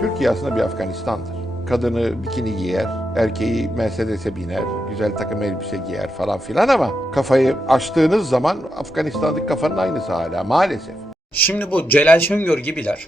Türkiye aslında bir Afganistan'dır. Kadını bikini giyer, erkeği Mercedes'e biner, güzel takım elbise giyer falan filan ama kafayı açtığınız zaman Afganistan'daki kafanın aynısı hala maalesef. Şimdi bu Celal Şengör gibiler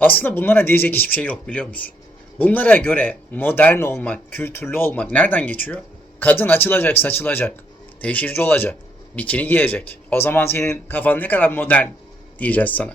aslında bunlara diyecek hiçbir şey yok biliyor musun? Bunlara göre modern olmak, kültürlü olmak nereden geçiyor? Kadın açılacak, saçılacak, teşhirci olacak, bikini giyecek. O zaman senin kafan ne kadar modern diyeceğiz sana.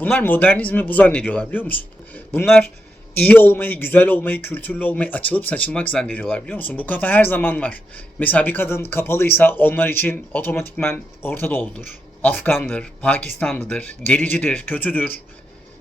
Bunlar modernizmi bu zannediyorlar biliyor musun? Bunlar iyi olmayı, güzel olmayı, kültürlü olmayı, açılıp saçılmak zannediyorlar biliyor musun? Bu kafa her zaman var. Mesela bir kadın kapalıysa onlar için otomatikmen Orta Doğuludur. Afgandır, Pakistanlıdır, gericidir, kötüdür.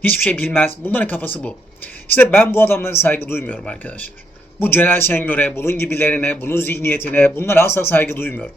Hiçbir şey bilmez. Bunların kafası bu. İşte ben bu adamlara saygı duymuyorum arkadaşlar. Bu Celal Şengör'e, bunun gibilerine, bunun zihniyetine bunlara asla saygı duymuyorum.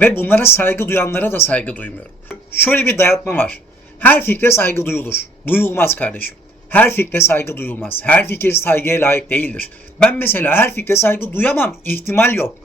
Ve bunlara saygı duyanlara da saygı duymuyorum. Şöyle bir dayatma var. Her fikre saygı duyulur. Duyulmaz kardeşim. Her fikre saygı duyulmaz. Her fikir saygıya layık değildir. Ben mesela her fikre saygı duyamam. İhtimal yok.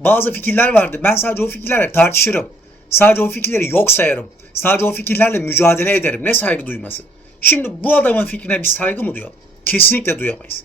Bazı fikirler vardı. Ben sadece o fikirlerle tartışırım. Sadece o fikirleri yok sayarım. Sadece o fikirlerle mücadele ederim. Ne saygı duyması? Şimdi bu adamın fikrine bir saygı mı diyor? Kesinlikle duyamayız.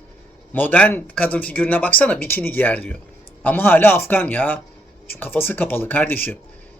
Modern kadın figürüne baksana bikini giyer diyor. Ama hala Afgan ya. Şu kafası kapalı kardeşim.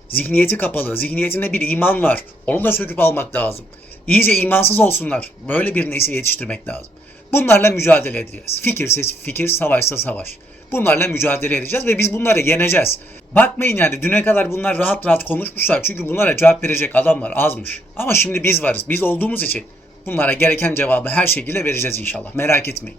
Zihniyeti kapalı. Zihniyetinde bir iman var. Onu da söküp almak lazım. İyice imansız olsunlar. Böyle bir nesil yetiştirmek lazım. Bunlarla mücadele edeceğiz. Fikirse fikir, savaşsa savaş. Bunlarla mücadele edeceğiz ve biz bunları yeneceğiz. Bakmayın yani düne kadar bunlar rahat rahat konuşmuşlar. Çünkü bunlara cevap verecek adamlar azmış. Ama şimdi biz varız. Biz olduğumuz için bunlara gereken cevabı her şekilde vereceğiz inşallah. Merak etmeyin.